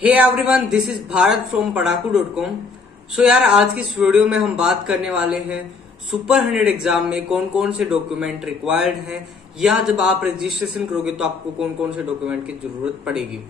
Hey everyone this is Bharat from Padhaku dot com so यार, आज की इस वीडियो में हम बात करने वाले हैं सुपर हंड्रेड एग्ज़ाम में कौन कौन से डॉक्यूमेंट रिक्वायर्ड है, या जब आप रजिस्ट्रेशन करोगे तो आपको कौन कौन से डॉक्यूमेंट की ज़रूरत पड़ेगी।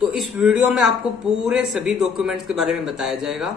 तो इस वीडियो में आपको पूरे सभी डॉक्यूमेंट्स के बारे में बताया जाएगा।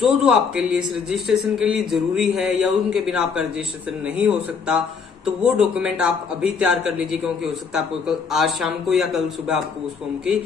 जो जो आपके लिए इस रजिस्ट्रेशन के लिए ज़रूरी है, या उनके बिना आपका रजिस्ट्रेशन नहीं हो सकता तो वो डॉक्यूमेंट आप अभी तैयार कर लीजिए, क्योंकि हो सकता है आपको आज शाम को या कल सुबह आपको उस फॉर्म की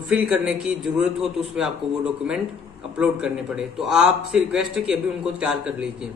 फिल करने की ज़रूरत हो तो उसमें आपको वो डॉक्यूमेंट अपलोड करने पड़े। तो आपसे रिक्वेस्ट है कि अभी उनको तैयार कर लीजिए।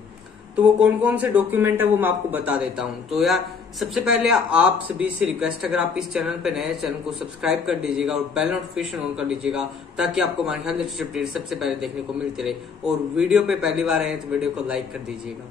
तो वो कौन कौन से डॉक्यूमेंट है वो मैं आपको बता देता हूँ। तो यार, सबसे पहले आप सभी से रिक्वेस्ट अगर आप इस चैनल पे नए चैनल को सब्सक्राइब कर दीजिएगा और बेल नोटिफिकेशन ऑन कर लीजिएगा ताकि आपको हमारे हेल्थ लेटेस्ट अपडेट सबसे पहले देखने को मिलती रहे। और वीडियो पे पहली बार आए तो वीडियो को लाइक कर दीजिएगा।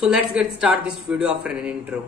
So let's get start this video after an intro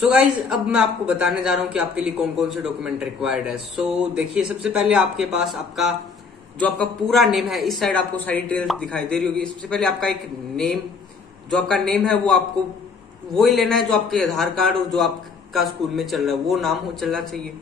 so so guys अब मैं आपको बताने जा रहा हूँ कि आपके लिए कौन कौन से डॉक्यूमेंट रिक्वायर्ड है। सो so, देखिए सबसे पहले आपके पास आपका जो आपका पूरा नेम है इस साइड आपको सारी डिटेल्स दिखाई दे रही होगी। सबसे पहले आपका एक नेम जो आपका नेम है वो आपको वो ही लेना है जो आपके आधार कार्ड और जो आपका स्कूल में चल रहा है वो नाम हो चलना चाहिए।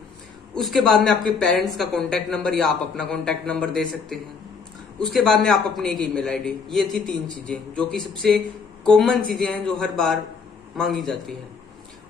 उसके बाद में आपके पेरेंट्स का कॉन्टेक्ट नंबर या आप अपना कॉन्टेक्ट नंबर दे सकते हैं। उसके बाद में आप अपनी एक ईमेल आईडी ये थी तीन चीज़ें जो कि सबसे कॉमन चीज़ें हैं जो हर बार मांगी जाती है।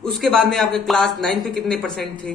उसके बाद में आपके क्लास नाइन्थ में कितने परसेंट थे?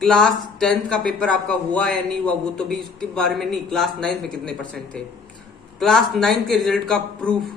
क्लास टेंथ का पेपर आपका हुआ या नहीं हुआ, वो तो भी उसके बारे में नहीं। क्लास नाइन्थ में कितने परसेंट थे? क्लास नाइन्थ के रिज़ल्ट का प्रूफ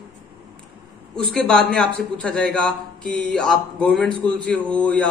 उसके बाद में आपसे पूछा जाएगा कि आप गवर्नमेंट स्कूल से हो या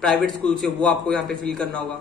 प्राइवेट स्कूल से वो आपको यहाँ पे फिल करना होगा।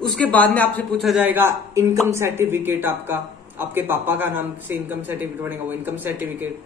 उसके बाद में आपसे पूछा जाएगा इनकम सर्टिफिकेट आपका। आपके पापा का नाम से इनकम सर्टिफिकेट बनेगा, वो इनकम सर्टिफिकेट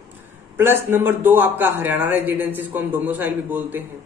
प्लस नंबर दो आपका हरियाणा रेजिडेंसी को हम डोमोसाइल भी बोलते हैं।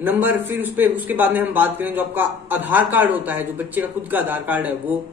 नंबर फिर उस पे उसके बाद में हम बात करें जो आपका आधार कार्ड होता है, जो बच्चे का खुद का आधार कार्ड है, वो।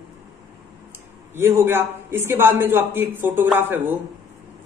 ये हो गया। इसके बाद में जो आपकी एक फोटोग्राफ है वो,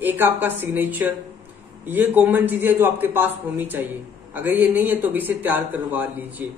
एक आपका सिग्नेचर ये कॉमन चीज़ें जो आपके पास होनी चाहिए। अगर ये नहीं है तो भी इसे तैयार करवा लीजिए।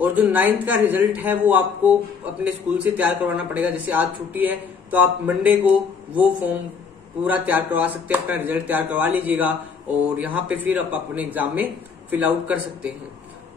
और जो नाइन्थ का रिज़ल्ट है वो आपको अपने स्कूल से तैयार करवाना पड़ेगा। जैसे आज छुट्टी है तो आप मंडे को वो फॉर्म पूरा तैयार करवा सकते हैं, अपना रिज़ल्ट तैयार करवा लीजिएगा और यहाँ पे फिर आप अपने एग्ज़ाम में फिल आउट कर सकते हैं।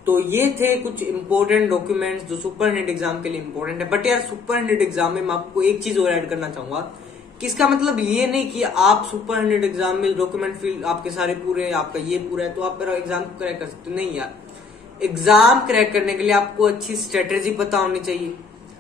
तो ये थे कुछ इंपॉर्टेंट डॉक्यूमेंट्स जो सुपर हंड्रेड एग्ज़ाम के लिए इम्पोर्टेंट है। बट यार सुपर हंड्रेड एग्ज़ाम में मैं आपको एक चीज़ और ऐड करना चाहूँगा कि इसका मतलब ये नहीं कि आप सुपर हंड्रेड एग्ज़ाम में डॉक्यूमेंट फिल आपके सारे पूरे आपका ये पूरा है तो आप मेरा एग्ज़ाम क्रैक कर सकते नहीं यार एग्ज़ाम क्रैक करने के लिए आपको अच्छी स्ट्रेटेजी पता होनी चाहिए।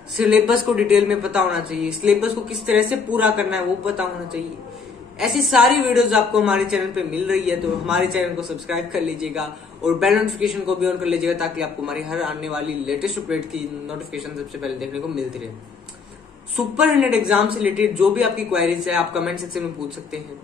सिलेबस को डिटेल में पता होना चाहिए। सिलेबस को किस तरह से पूरा करना है, वो पता होना चाहिए। ऐसी सारी वीडियोस आपको हमारे चैनल पे मिल रही है तो हमारे चैनल को सब्सक्राइब कर लीजिएगा और बेल नोटिफिकेशन को भी ऑन कर लीजिएगा, ताकि आपको हमारी हर आने वाली लेटेस्ट अपडेट की नोटिफिकेशन सबसे पहले देखने को मिलती रहे। सुपर हंड्रेड एग्ज़ाम से रिलेटेड जो भी आपकी क्वारीज है, आप कमेंट सेक्शन में पूछ सकते हैं।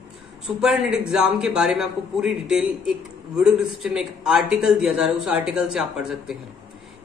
सुपर हंड्रेड एग्ज़ाम के बारे में आपको पूरी डिटेल एक वीडियो डिस्क्रिप्शन में एक आर्टिकल दिया जा रहा है, उस आर्टिकल से आप पढ़ सकते हैं।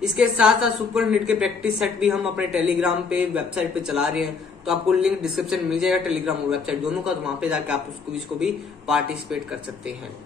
इसके साथ साथ सुपर नीट के प्रैक्टिस सेट भी हम अपने टेलीग्राम पे, वेबसाइट पे चला रहे हैं। तो आपको लिंक डिस्क्रिप्शन मिल जाएगा, टेलीग्राम और वेबसाइट दोनों का तो वहाँ पे जाके आप उसको, इसको भी पार्टिसिपेट कर सकते हैं।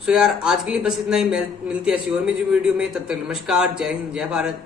सो यार, आज के लिए बस इतना ही। मिलती है और मेरी वीडियो में। तब तक नमस्कार, जय हिंद, जय Bharat.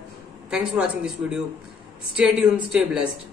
Thanks for watching this video stay tune stay blessed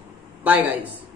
bye guys